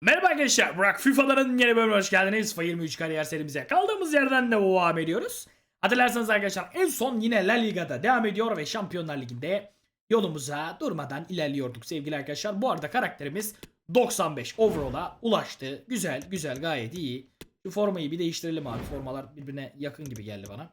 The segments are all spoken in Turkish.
Merhaba arkadaşlar, Burak FIFA'ların yeni bölümüne hoş geldiniz. FIFA 23 kariyer serimize kaldığımız yerden devam ediyoruz. Hatırlarsanız arkadaşlar en son yine La Liga'da devam ediyor ve Şampiyonlar Ligi'nde yolumuza durmadan ilerliyorduk sevgili arkadaşlar. Bu arada karakterimiz 95 overall'a ulaştı. Güzel, güzel, gayet iyi. Şu formayı bir değiştirelim abi. Formalar birbirine yakın gibi geldi bana.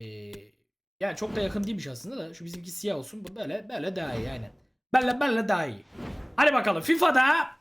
Ee, yani çok da yakın değilmiş aslında da şu bizimki siyah olsun. Bu böyle böyle daha iyi aynen. Böyle böyle daha iyi. Hadi bakalım FIFA'da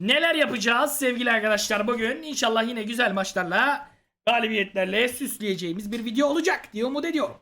neler yapacağız sevgili arkadaşlar bugün. İnşallah yine güzel maçlarla galibiyetlerle süsleyeceğimiz bir video olacak diye umut ediyorum.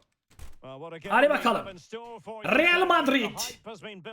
Hadi bakalım. Real Madrid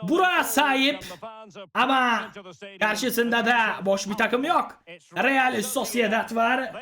Burak'a sahip ama karşısında da boş bir takım yok. Real Sociedad var.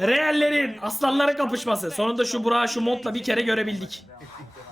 Reallerin aslanları kapışması. Sonunda şu Burak'ı şu montla bir kere görebildik.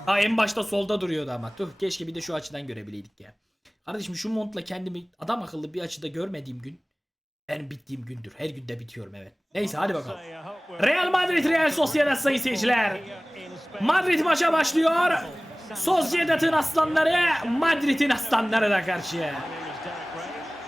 Ha en başta solda duruyordu ama. Tuh keşke bir de şu açıdan görebileydik ya. Kardeşim şu montla kendimi adam akıllı bir açıda görmediğim gün benim bittiğim gündür. Her günde bitiyorum evet. Neyse hadi bakalım. Real Madrid Real Sociedad sayın seyirciler. Madrid maça başlıyor. Sociedad'ın aslanları Madrid'in aslanlarına karşı.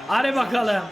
Hadi bakalım.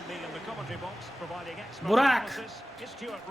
Burak.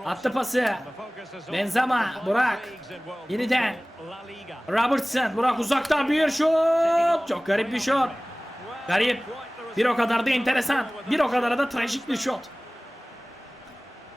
Attı pası. Benzema. Burak. Yeniden. Robertson. Burak uzaktan bir şut. Çok garip bir şut. Garip. Bir o kadar da enteresan. Bir o kadar da trajik bir şut.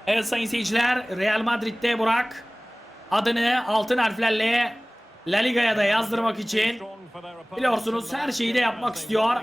Evet sayın seyirciler. Real Madrid'de Burak. Adını altın harflerle La Liga'ya da yazdırmak için biliyorsunuz her şeyi de yapmak istiyor.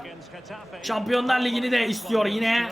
Şampiyonlar Ligi'ni de istiyor yine.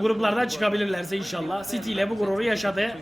Gruplardan çıkabilirlerse inşallah. City ile bu gururu yaşadı.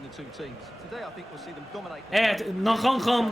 Evet, Nakankam,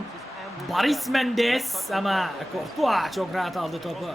Baris Mendes ama Courtois çok rahat aldı topu.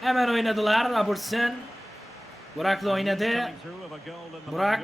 Hemen oynadılar Robertson. Burak'la oynadı. Burak.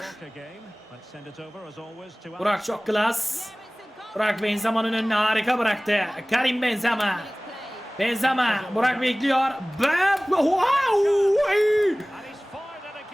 Burak çok klas. Burak Benzema'nın önüne harika bıraktı. Karim Benzema. Benzema. Burak bekliyor. Wow!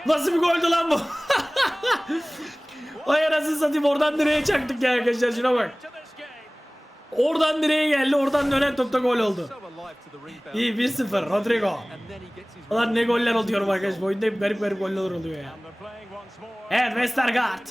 Nasıl bir goldü lan bu? Vay anasını satayım oradan direğe çaktık ya arkadaşlar şuna bak. Oradan direğe geldi oradan dönen topta gol oldu. İyi 1-0 Rodrigo. Ulan ne goller oluyor arkadaş bu oyunda hep garip garip goller oluyor ya. Evet Westergaard.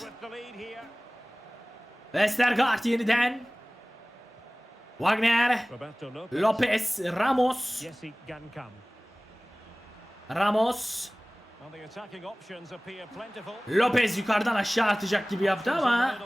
Westergaard yeniden. Wagner. Lopez. Ramos. Ramos. Lopez yukarıdan aşağı atacak gibi yaptı ama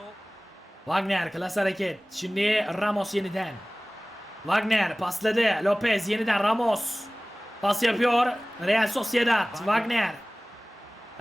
Wagner klas hareket. Şimdi Ramos yeniden. Wagner pasladı. Lopez yeniden Ramos. Pas yapıyor. Real Sociedad. Wagner.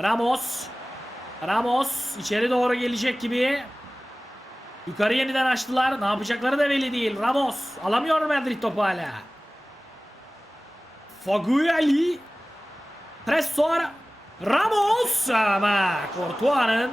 Ramos. Ramos içeri doğru gelecek gibi. Yukarı yeniden açtılar. Ne yapacakları da belli değil. Ramos alamıyor Madrid topu hala. Faguali. Tresor. Ramos ama Courtois'ın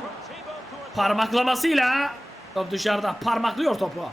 parmaklamasıyla top dışarıda parmaklıyor topu.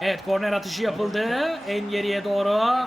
Evet korner atışı yapıldı. En geriye doğru.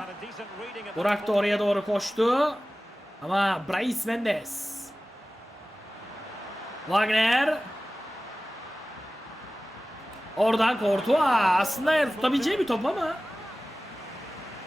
Burak da oraya doğru koştu. Ama Brais Mendes. Wagner. Oradan Courtois. Aslında yani tutabileceği bir top ama.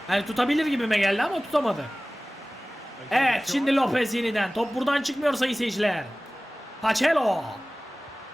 Yani tutabilir gibime geldi ama tutamadı. Evet şimdi Lopez yeniden. Top buradan çıkmıyor sayın seyirciler. Pacelo.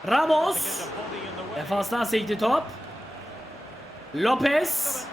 Ramos. Defanstan sekti top. Lopez.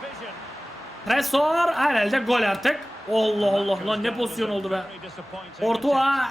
Tresor. Herhalde gol artık. Allah Allah lan ne pozisyon oldu be. Ortua.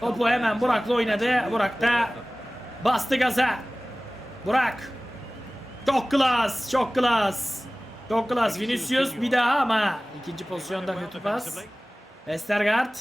Topu hemen Burak'la oynadı. Burak da bastı gaza. Burak. Çok klas. Çok klas. Çok klas. Vinicius bir daha ama ikinci pozisyonda kötü pas. Westergaard.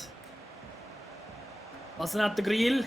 Basın attı Grill.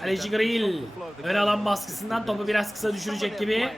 Kaleci Grill. Ön alan baskısından topu biraz kısa düşürecek gibi.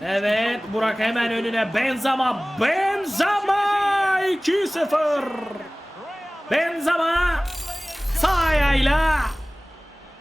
Evet Burak hemen önüne Benzema. Benzema 2-0. Benzema sağ ayağıyla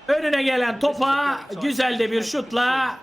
önüne gelen topa güzel de bir şutla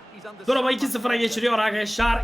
durumu 2-0'a geçiriyor arkadaşlar.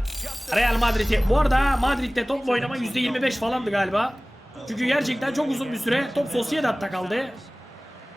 Real Madrid'i. Bu arada Madrid'de topla oynama %25 falandı galiba. Çünkü gerçekten çok uzun bir süre top Sociedad'da kaldı.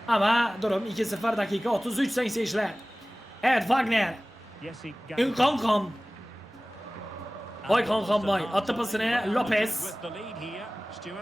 Ama durum 2-0 dakika 33 sayın seyirciler. Evet Wagner. Kankam. Vay kankam vay. Attı pasını Lopez.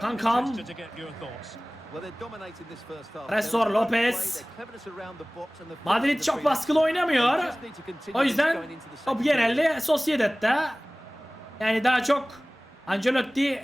Kankam. Resor Lopez. Madrid çok baskılı oynamıyor. O yüzden top genelde Sociedad'da. Yani daha çok Ancelotti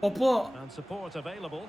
topu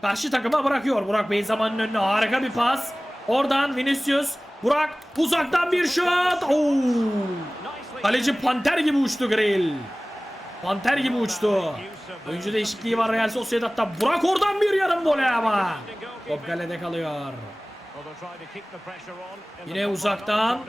karşı takıma bırakıyor. Burak Beyzaman'ın önüne harika bir pas. Oradan Vinicius. Burak uzaktan bir şut. Oo! Kaleci panter gibi uçtu Grill. Panter gibi uçtu. Oyuncu değişikliği var Real Sociedad'da. Burak oradan bir yarım voley ama. Top kalede kalıyor. Yine uzaktan.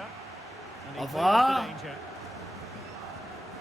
Kafa.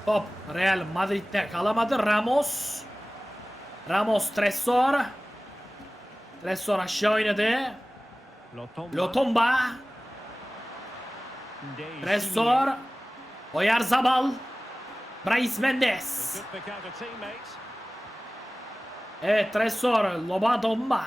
Top Real Madrid'de kalamadı. Ramos. Ramos Tresor. Tresor aşağı oynadı. Lotomba. Lotomba. Ndeye Tresor. Brais Mendes. Evet Tresor. Lobadomba.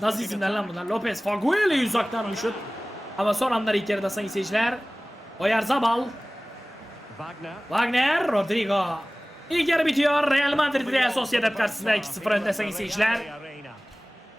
Nasıl isimler lan bunlar? Lopez. Fagueli uzaktan bir şut. Ama son anlar ilk yarıda sayın seyirciler. Oyarzabal. Wagner. Wagner. Rodrigo. İlk yarı bitiyor. Real Madrid Real Sociedad karşısında 2-0 önde sayın seyirciler.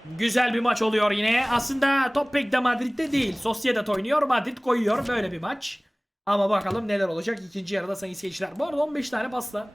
Güzel bir maç oluyor yine. Aslında top pek de Madrid'de değil. Sociedad oynuyor. Madrid koyuyor. Böyle bir maç. Ama bakalım neler olacak ikinci yarıda sayın seyirciler. Bu arada 15 tane pasla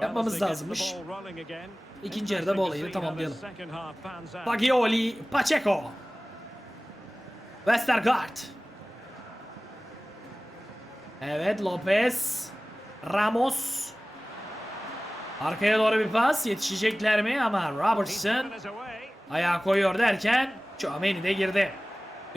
yapmamız lazımmış. İkinci yarıda bu olayı tamamlayalım. Fagioli, Pacheco. Westergaard. Evet Lopez. Ramos. Arkaya doğru bir pas. Yetişecekler mi? Ama Robertson ayağa koyuyor derken Chouameni de girdi.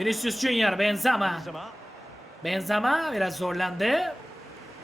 Vinicius Junior, Benzema. Benzema biraz zorlandı.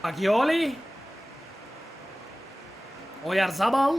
Fagioli. Oyarzabal.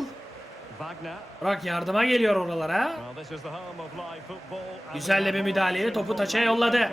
Wagner. Burak yardıma geliyor oralara. Güzel de bir müdahaleyle topu taça yolladı.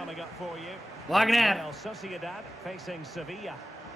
Wagner.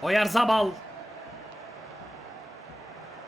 Oyarzabal.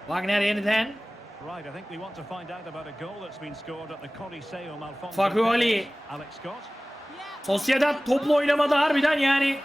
Wagner yeniden. Right, I think we want to find out about a goal that's been scored at the Coliseo Malfonso. Fagioli. Alex Scott. Sociedad topla oynamada harbiden yani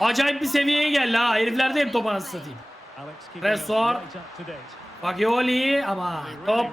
acayip bir seviyeye geldi ha. Herifler de hep topu anasını satayım. Alex keeping us Tresor. right up to date. Fagioli ama top.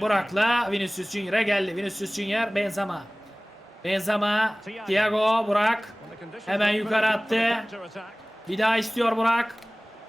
Burak'la Vinicius Junior'a geldi. Vinicius Junior Benzema. Benzema, Thiago, Burak. Hemen yukarı attı. Bir daha istiyor Burak.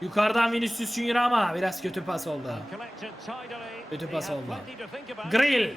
Yukarıdan Vinicius Junior ama biraz kötü pas oldu. Kötü pas oldu. Grill.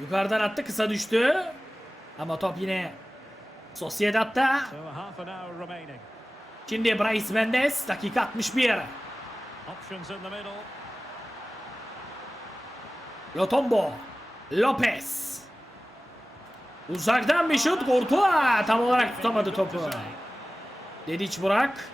Yukarıdan attı kısa düştü. Ama top yine Sociedad'da. Şimdi Brais Mendes dakika 61. Options in the middle. Lotombo. Lopez. Uzaktan bir şut. Courtois tam olarak tutamadı topu. Dediç Burak.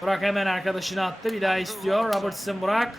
Burak hemen arkadaşına attı. Bir daha istiyor. Robertson Burak.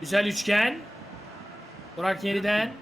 Güzel üçgen. Burak yeniden.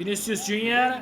Vinicius Junior.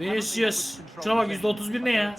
Vinicius. Şuna bak %31 ne ya?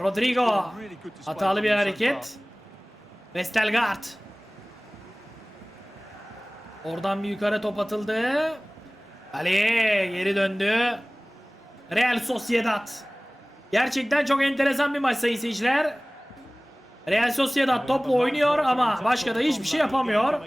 Rodrigo. Hatalı bir hareket. Westergaard. Oradan bir yukarı top atıldı. Kaleye geri döndü. Real Sociedad. Gerçekten çok enteresan bir maç sayın seyirciler. Real Sociedad topla oynuyor ama başka da hiçbir şey yapamıyor.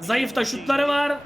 Zayıf da şutları var.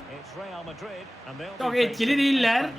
Çok etkili değiller.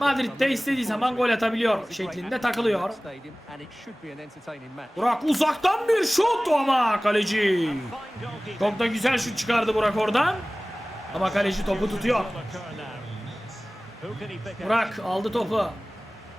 Madrid'de istediği zaman gol atabiliyor şeklinde takılıyor. Burak uzaktan bir şut ama kaleci. Çok da güzel şut çıkardı Burak oradan. Ama kaleci topu tutuyor. Burak aldı topu.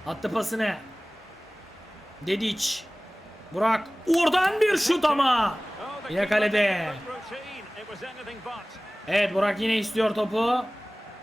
Attı pasını. Dediç. Burak oradan bir şut ama. Yine kalede. Evet Burak yine istiyor topu.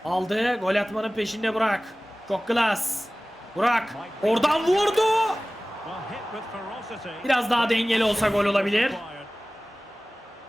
Aldı. Gol atmanın peşinde Burak. Çok klas. Burak oradan vurdu. Biraz daha dengeli olsa gol olabilir.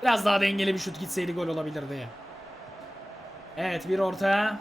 Biraz daha dengeli bir şut gitseydi gol olabilirdi. Evet bir orta.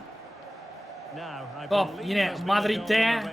Top yine Madrid'de.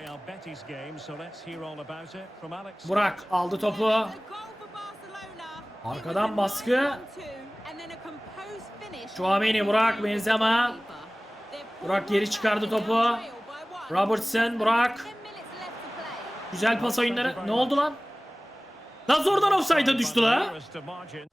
Burak aldı topu. Arkadan baskı. Chouameni, Burak, Benzema. Burak geri çıkardı topu. Robertson, Burak. Güzel pas oyunları. Ne oldu lan? Nasıl oradan offside'a düştü la?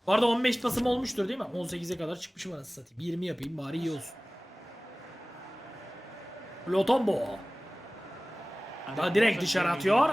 Bu arada 15 pasım olmuştur değil mi? 18'e kadar çıkmışım anasını satayım. 20 yapayım bari iyi olsun. Lotombo. Daha direkt dışarı atıyor.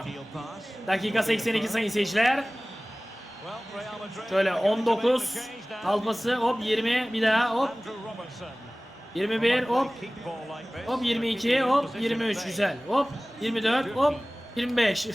Dakika 82 sayın seyirciler. Şöyle are going to make the 19. change now. Alpası hop 20 bir daha hop Andrew Robertson. 21 hop hop 22 hop 23 güzel hop 24 hop 25.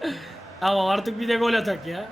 Tamam artık bir de gol atak ya.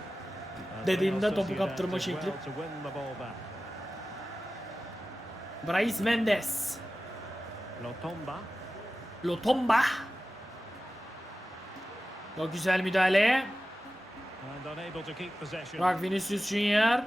Dediğimde topu kaptırma şekli. Brais Mendes. Lotomba. Lotomba. Çok güzel müdahale. Burak Vinicius Junior.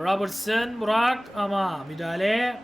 Robertson, Burak ama müdahale.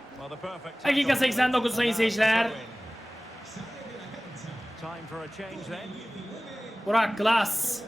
Dakika tackle. 89 sayın seyirciler. Burak Klas.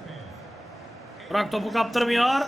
Burak topu kaptırmıyor.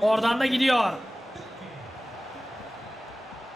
Oradan da gidiyor.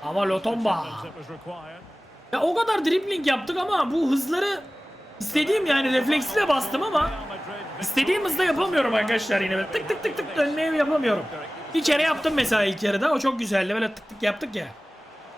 Ama Lotomba. Ya o kadar dribbling yaptık ama bu hızları istediğim yani refleksiyle bastım ama istediğim hızda yapamıyorum arkadaşlar yine böyle tık tık tık tık dönmeyi yapamıyorum. Bir kere yaptım mesela ilk yarıda o çok güzeldi böyle tık tık yaptık ya.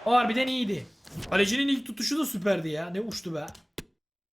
O harbiden iyiydi. Kalecinin ilk tutuşu da süperdi ya ne uçtu be.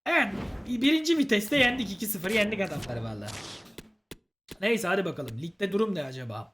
Evet birinci viteste yendik 2-0 yendik adamları valla. Neyse hadi bakalım ligde durum ne acaba?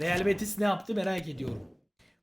Real Betis ne yaptı merak ediyorum.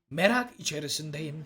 Merak içerisindeyim.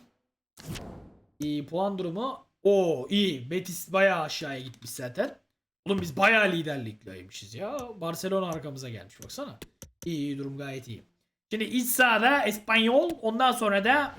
İyi puan durumu. Oo iyi. Betis bayağı aşağıya gitmiş zaten. Oğlum biz bayağı liderlikteymişiz ya. Barcelona arkamıza gelmiş baksana. İyi, iyi durum gayet iyi. Şimdi iç sahada Espanyol ondan sonra da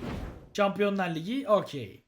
Şampiyonlar Ligi okey.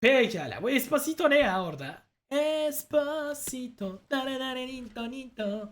Pekala. Bu Espacito ne ya orada? Espacito. Dararararintonito.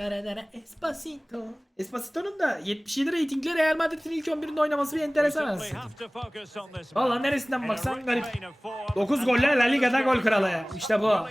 Dararara Espacito. Espacito'nun da 77 reytingli Real Madrid'in ilk 11'inde oynaması bir enteresan aslında. have to focus on this Valla neresinden baksan garip. vein of form 9 and goller La Liga'da gol kralı. İşte bu. EA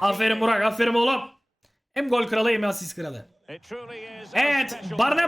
Aferin? Burak, aferin oğlum. Hem gol kralı hem asist kralı. Evet, fan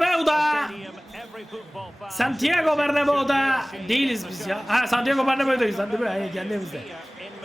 Santiago Bernabeu'da değiliz biz ya. Ha Santiago Bernabeu'dayız lan değil mi? Hayır, kendi evimizde.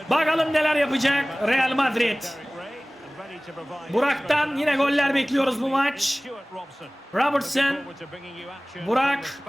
Bakalım neler yapacak Real Madrid. Burak'tan yine goller bekliyoruz bu maç. Robertson, Burak,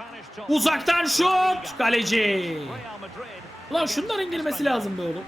uzaktan şut, kaleci. Ulan şunların girmesi lazım be oğlum.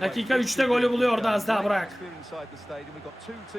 Dakika 3'te golü buluyor da az daha Burak.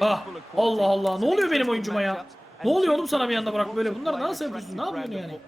Ah, Allah Allah. Ne oluyor benim oyuncuma ya? Ne oluyor oğlum sana bir anda Burak böyle? Bunları nasıl yapıyorsun? Ne yapıyorsun yani?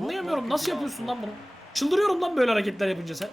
Anlayamıyorum. Nasıl yapıyorsun lan bunu? Çıldırıyorum lan böyle hareketler yapınca sen.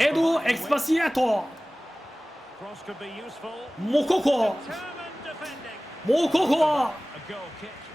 Edu Expasiato. Mokoko. Mokoko.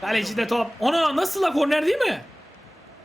Kaleci de top. Ona nasıl la korner değil mi?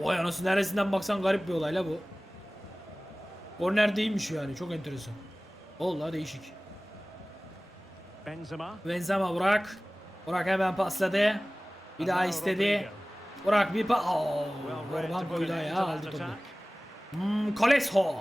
Vay anasını neresinden baksan garip bir olay la bu. Korner değilmiş yani çok enteresan. Vallahi değişik. Benzema. Benzema Burak. Burak hemen pasladı. Bir daha istedi. Burak bir pa... Oo, Orban koydu ya aldı topu. Hmm, Coleso.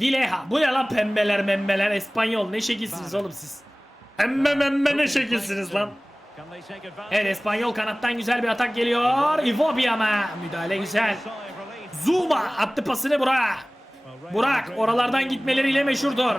Dileha. Bu ne lan pembeler membeler Espanyol ne şekilsiniz oğlum siz. Pembe membe ne şekilsiniz lan. Evet Espanyol kanattan güzel bir atak geliyor. Iwobi ama müdahale güzel. Zuma attı pasını Burak. Burak oralardan gitmeleriyle meşhurdur.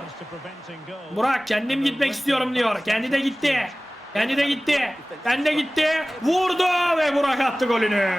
Burak kendim gitmek istiyorum diyor. Kendi de gitti. Kendi de gitti. Kendi de gitti. Vurdu ve Burak attı golünü.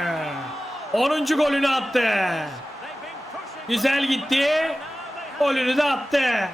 10. golünü attı. Güzel gitti. Golünü de attı.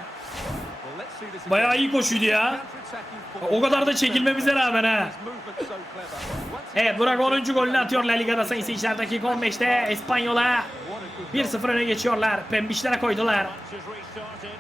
Bayağı iyi koşuydu ya. O kadar da çekilmemize rağmen ha. Evet Burak 10. golünü atıyor La Liga'da sayın seyirciler dakika 15'te Espanyol'a 1-0 öne geçiyorlar. Pembişlere koydular.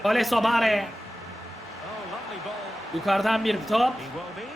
Ole Sobare. Yukarıdan bir top.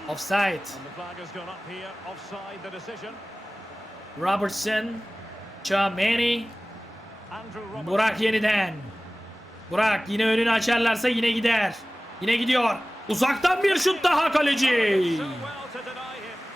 Offside. Robertson. Chameni. Burak yeniden. Burak yine önünü açarlarsa yine gider. Yine gidiyor. Uzaktan bir şut daha kaleci.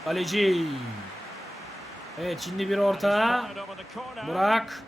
Kaleci. Evet şimdi bir orta. Burak.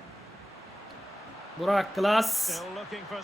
Burak klas.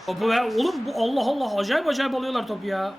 Topu ver. Oğlum bu Allah Allah acayip acayip alıyorlar topu ya.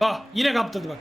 Ah yine kaptırdı bak.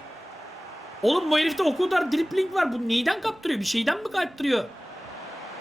Oğlum bu herifte o kadar dripling var. Bu neyden kaptırıyor? Bir şeyden mi kaptırıyor?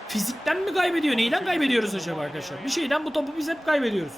Fizikten mi kaybediyor? Neyden kaybediyoruz acaba arkadaşlar? Bir şeyden bu topu biz hep kaybediyoruz.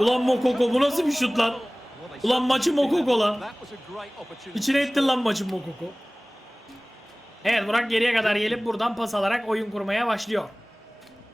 Ulan Mokoko bu nasıl bir şut lan? Ulan maçı Mokoko lan. İçine ettin lan maçı Mokoko. Evet Burak geriye kadar gelip buradan pas alarak oyun kurmaya başlıyor.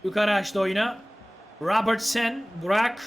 Yukarı açtı oyunu. Robertson, Burak.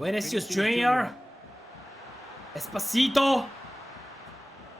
Vinicius Junior. Espacito.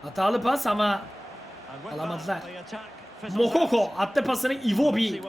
Hatalı pas ama Alamadılar. Mokoko attı pasını Iwobi.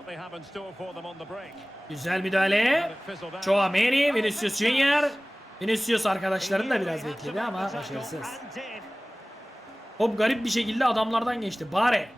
Güzel müdahale. Chouameni, Vinicius Junior. Vinicius arkadaşlarını da biraz bekledi ama başarısız. Hop garip bir şekilde adamlardan geçti. Bare.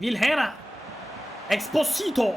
Vilhena. Exposito.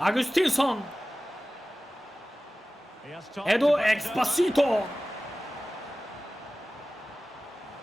Agustinson. Edo Exposito.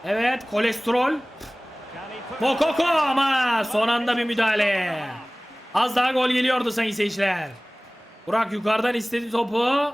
Evet kolesterol. Mokoko ama son anda bir müdahale. Az daha gol geliyordu sayın seyirciler. Burak yukarıdan istedi topu.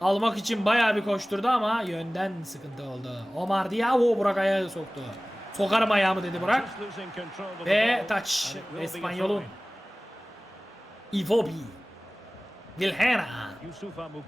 Almak için bayağı bir koşturdu ama yönden sıkıntı oldu. Omar Diao Burak ayağı soktu. Sokarım ayağımı dedi Burak. Ve taç İspanyol'un. Iwobi. Vilhena.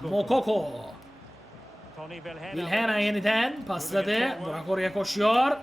Mokoko. Vilhena yeniden pasladı. Burak oraya koşuyor.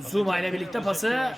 Zuma ile birlikte pası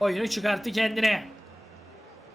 oyunu çıkarttı kendine.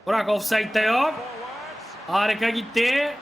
Burak offside'da yok. Harika gitti.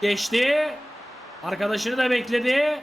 Geçti. Arkadaşını da bekledi.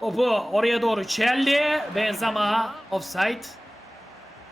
Topu oraya doğru çeldi. Benzema offside.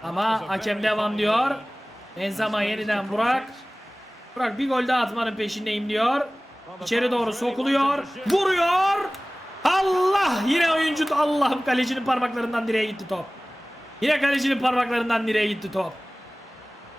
Ama hakem devam diyor. Benzema yeniden Burak. Burak bir gol daha atmanın peşindeyim diyor. İçeri doğru sokuluyor. Vuruyor. Allah yine oyuncu Allah'ım kalecinin parmaklarından direğe gitti top. Yine kalecinin parmaklarından direğe gitti top.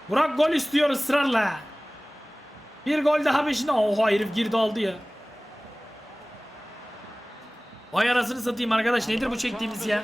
Burak gol istiyor ısrarla. Bir gol daha peşinde. Oha herif girdi aldı ya. Vay arasını satayım arkadaş nedir bu çektiğimiz ya?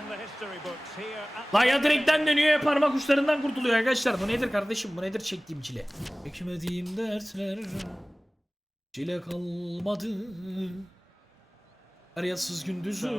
Lan ya direkten dönüyor parmak uçlarından kurtuluyor arkadaşlar. Bu nedir kardeşim? Bu nedir çektiğim çile? Çekmediğim dertler çile kalmadı. Er yatsız gündüzü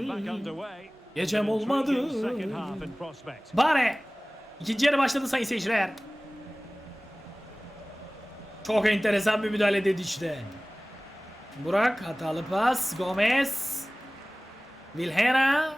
gecem olmadı. Bare İkinci yarı başladı sayın seyirciler. Çok enteresan bir müdahale dedi işte. Burak hatalı pas. Gomez. Vilhena.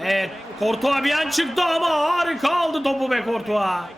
Evet. Courtois bir an çıktı ama harika aldı topu be Courtois.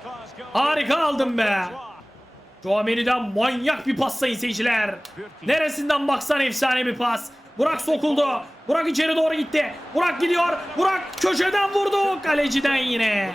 Harika aldın be. Chouameni'den manyak bir pas sayın seyirciler. Neresinden baksan efsane bir pas. Burak sokuldu. Burak içeri doğru gitti. Burak gidiyor. Burak köşeden vurdu. Kaleciden yine.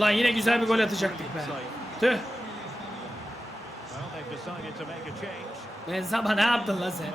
Lan yine güzel bir gol atacaktık be. Tüh. Benzema ne yaptın lan sen?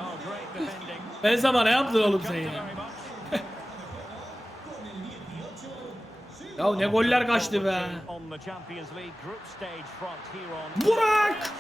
Benzema ne yaptın oğlum sen? Ya ne goller kaçtı be. Burak!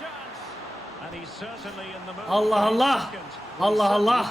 Allah Allah. Allah Allah.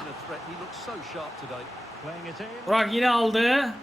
Burak yine aldı.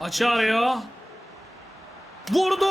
Açı arıyor. Vurdu.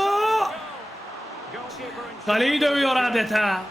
Kaleyi dövüyor adeta.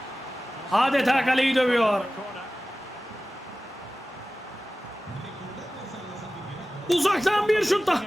Adeta kaleyi dövüyor. Uzaktan bir şut da.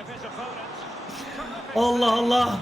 Allah Allah.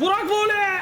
Burak voley.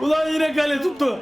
Ulan yine kale tuttu.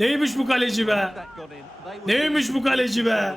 Neymiş bu kaleci be? Neymiş bu kaleci be?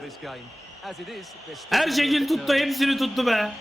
Her şekil tuttu, hepsini tuttu be.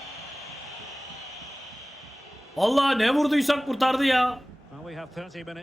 Vallahi ne vurduysak kurtardı ya.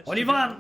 Olivan.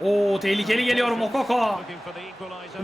Oo tehlikeli geliyor Mokoko.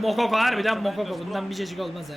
Mokoko harbiden Mokoko. Bundan bir çeşit olmaz ha.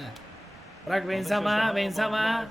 Bırak Benzema, Benzema.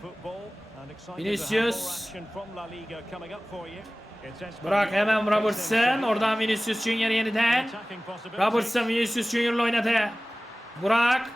Vinicius. Bırak hemen Robertson. Oradan Vinicius Junior yeniden. Robertson Vinicius Junior'la oynadı. Burak.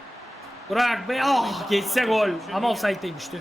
Burak be ah geçse gol. Ama offside'deymiş tüh.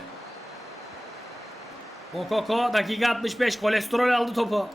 Mokoko dakika 65 kolesterol aldı topu.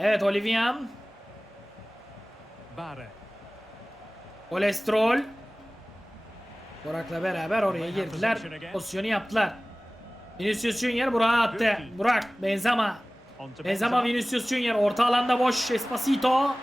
Evet Olivian. Kolesterol. Burak'la beraber oraya girdiler. Pozisyonu yaptılar. Vinicius Junior Burak'a attı. Burak Benzema. Benzema Vinicius Junior orta alanda boş Espacito.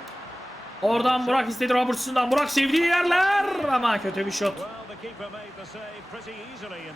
Oradan Burak istedi Robertson'dan. Burak sevdiği yerler ama kötü bir şut.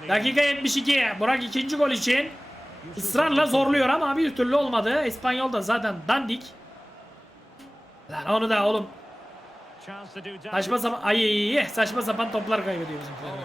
Dakika 72. Burak ikinci gol için ısrarla zorluyor ama bir türlü olmadı. İspanyol da zaten dandik. Lan onu da oğlum saçma sapan ay saçma sapan toplar kaybediyor bizimkiler. Oh.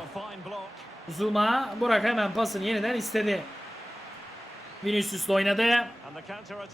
Zuma Burak hemen pasını yeniden istedi. Vinicius'la oynadı.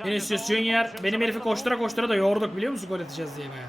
Vinicius. Junior benim herifi koştura koştura da yoğurduk biliyor musun gol atacağız diye baya.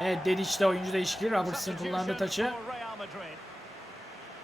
Evet Dedic de oyuncu değişikliği. Robertson kullandı taçı.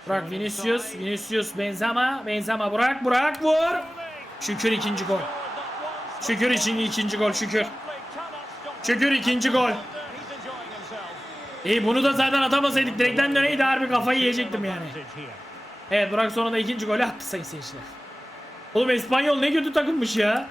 Burak Vinicius. Vinicius Benzema. Benzema Burak. Burak vur. Şükür ikinci gol. Şükür için ikinci gol şükür. Şükür ikinci gol. İyi bunu da zaten atamasaydık direkten döneydi harbi kafayı yiyecektim yani. Evet Burak sonunda ikinci golü attı sayın seyirciler. Oğlum İspanyol ne kötü takılmış ya.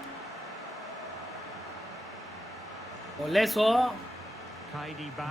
Oleso.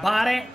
Bare.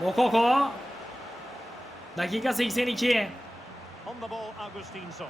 Mokoko. Dakika 82. On the ball, Augustinsson.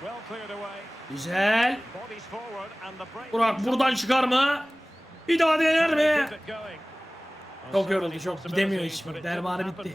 Well cleared away. Güzel. Burak buradan çıkar mı? Bir daha dener mi? Çok yoruldu, çok gidemiyor hiç. Dermanı bitti.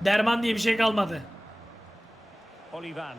Derman diye bir şey kalmadı. Olivan.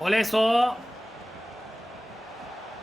Oleso.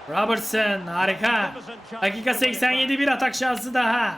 Robertson harika. Dakika 87 bir atak şansı daha.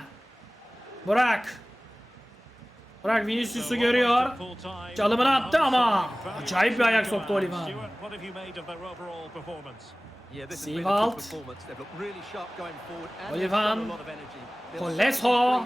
Burak. Burak Vinicius'u görüyor. Çalımını attı ama acayip bir ayak soktu Olivan. Stuart, what have you made of their overall performance? Yeah, this has Steve been a good Alt. performance. They've looked really sharp going forward and Olivan. Coleso.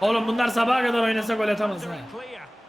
Oğlum bunlar sabaha kadar oynasa gol atamaz ha.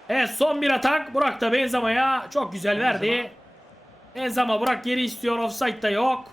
Evet son bir atak. Burak da Benzema'ya çok güzel verdi. Benzema Burak geri istiyor. Offside da yok.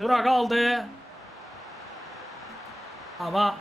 Burak aldı. Ama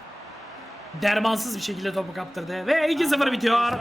dermansız bir şekilde topu kaptırdı. Ve 2-0 bitiyor.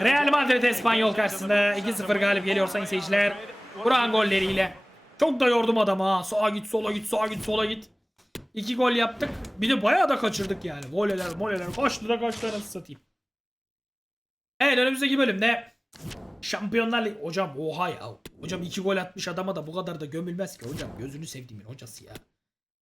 Real Madrid Espanyol karşısında 2-0 galip geliyor sayın seyirciler. Burak'ın golleriyle. Çok da yordum adamı ha. Sağa git sola git sağa git sola git. İki gol yaptık. Bir de bayağı da kaçırdık yani. Voleler moleler kaçtı da kaçtı satayım. Evet önümüzdeki bölümde Şampiyonlar Ligi. Hocam oha ya. Hocam iki gol atmış adama da bu kadar da gömülmez ki hocam. Gözünü sevdiğimin hocası ya.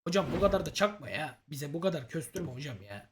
Hocam bu kadar da çakma ya. Bize bu kadar köstürme hocam ya.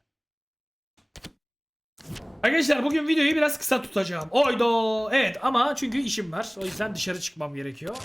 Arkadaşlar bugün videoyu biraz kısa tutacağım. Oydo. Evet ama çünkü işim var. O yüzden dışarı çıkmam gerekiyor.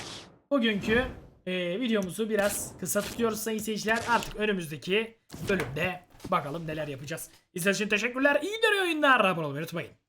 Bugünkü e, videomuzu biraz kısa tutuyoruz sayın seyirciler. Artık önümüzdeki bölümde bakalım neler yapacağız. İzlediğiniz için teşekkürler. İyi de oyunlar. Abone olmayı unutmayın.